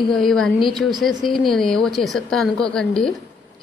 ఇక ఇవన్నీ చూసేసి నేను ఏవో చేసేస్తా అనుకోకండి.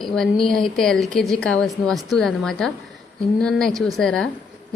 ఇవన్నీ అయితే ఎల్కేజీ కావాల్సిన వస్తువులు అనమాట ఎన్నున్నాయి చూసారా?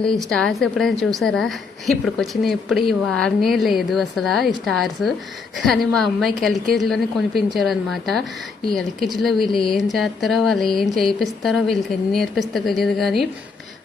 ఈ స్టార్స్ ఎప్పుడైనా చూసారా? ఇప్పటికి వచ్చిన ఎప్పుడు ఈ వాడనే లేదు అసలు ఈ స్టార్స్. కానీ మా అమ్మాయికి ఎల్కేజీలోనే కొనిపించారు అనమాట ఈ ఎల్కేజీలో వీళ్ళు ఏం చేస్తారో వాళ్ళు ఏం చేయిస్తారో వీళ్ళకి ఎన్ని నేర్పిస్తారో తెలియదు కానీ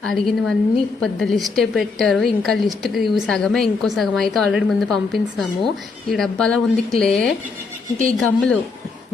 అడిగినవన్నీ పెద్ద లిస్టే పెట్టారు. ఇంకా లిస్ట్ ఇవి సగమే ఇంకో సగం అయితే ఆల్రెడీ ముందు పంపించాము ఈ డబ్బాలో ఉంది క్లే ఇంకా ఈ గమ్ములు.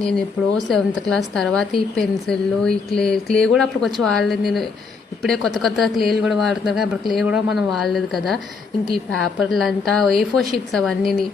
నేను ఎప్పుడో సెవెంత్ క్లాస్ తర్వాత ఈ పెన్సిళ్ళు ఈ క్లే క్లే కూడా అప్పుడు వచ్చి వాడలేదు నేను ఇప్పుడే కొత్త కొత్త క్లేలు కూడా వాడుతున్నారు కదా అప్పుడు క్లే కూడా మనం వాడలేదు కదా. ఇంక ఈ పేపర్లు అంతా ఏ ఫోర్ షీట్స్ అవన్నీ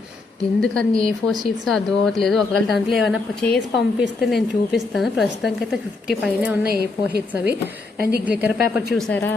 ఎందుకని ఏ ఫోర్ షీట్స్ అర్థమవట్లేదు ఒకవేళ దాంట్లో ఏమైనా చేసి పంపిస్తే నేను చూపిస్తాను. ప్రస్తుతానికి అయితే ఫిఫ్టీ పైనే ఉన్నాయి ఏ ఫోర్ షీట్స్ అవి. అండ్ ఈ గ్లిటర్ పేపర్ చూసారా?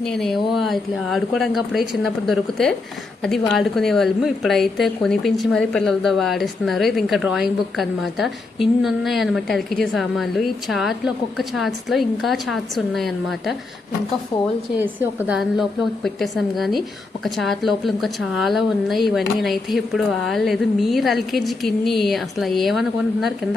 నేనేవో ఇట్లా ఆడుకోవడానికి అప్పుడే చిన్నప్పుడు దొరికితే అది వాడుకునే వాళ్ళము ఇప్పుడైతే కొనిపించి మరీ పిల్లలతో వాడిస్తున్నారు. ఇది ఇంకా డ్రాయింగ్ బుక్ అనమాట ఇన్ని ఉన్నాయి అనమాట ఎల్కేజీ సామాన్లు. ఈ చార్ట్లో ఒక్కొక్క చార్ట్స్లో ఇంకా చార్ట్స్ ఉన్నాయన్నమాట. ఇంకా ఫోల్డ్ చేసి ఒక దాని లోపల ఒకటి పెట్టేసాం కానీ ఒక చార్ట్ లోపల ఇంకా చాలా ఉన్నాయి. ఇవన్నీ నేనైతే ఇప్పుడు వాడలేదు. మీరు ఎల్కేజీకి ఇన్ని అసలు ఏమనుకుంటున్నారు కింద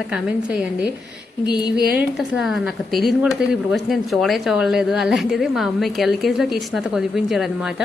కమెంట్ చేయండి. ఇంక ఇవేంటి అసలు నాకు తెలియని కూడా తెలియదు. ఇప్పుడు వచ్చి నేను చూడే చూడలేదు. అలాంటిది మా అమ్మాయికి ఎల్కేజీలో టీచర్ నాతో కొనిపించారు అనమాట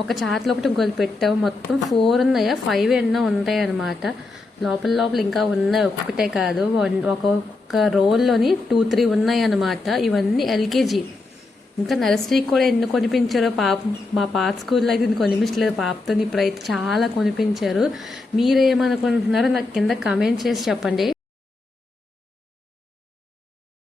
ఒక చాట్లో ఒకటి గొలి పెట్టాము. మొత్తం ఫోర్ ఉన్నాయా? ఫైవ్ ఎన్నో ఉంటాయి అనమాట లోపల లోపల ఇంకా ఉన్నాయి. ఒక్కటే కాదు. వన్- ఒక్కొక్క రోల్లోని టూ త్రీ ఉన్నాయి అనమాట ఇవన్నీ ఎల్కేజీ ఇంకా నర్సరీకి కూడా ఎన్ని కొనిపించారో పాప మా పాత స్కూల్లో అయితే ఇన్ని కొనిపించలేదు. పాపతో ఇప్పుడైతే చాలా కొనిపించారు. మీరేమనుకుంటున్నారో నాకు కింద కమెంట్ చేసి చెప్పండి.